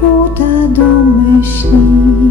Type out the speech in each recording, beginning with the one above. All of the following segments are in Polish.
kuta do myśli,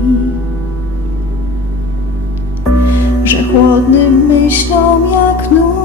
że chłodnym myślą jak nurt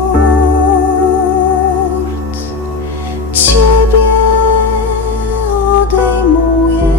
Ciebie odejmuje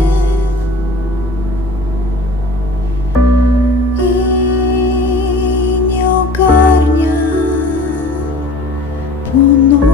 i nie ogarnia płonąć.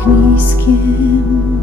ogniskiem.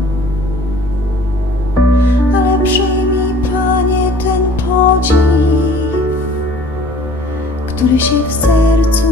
Ale przyjmij, Panie, ten podziw, który się w sercu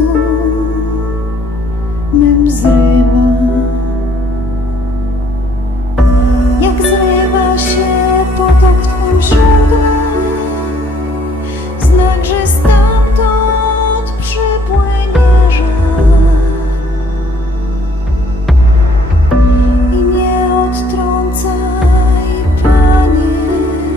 mym zrywa.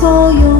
for you.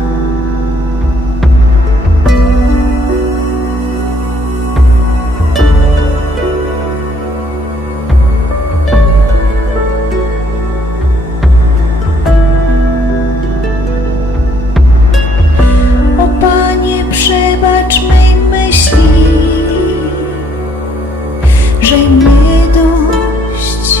że nie dość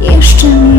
jeszcze mi.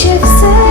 shifts.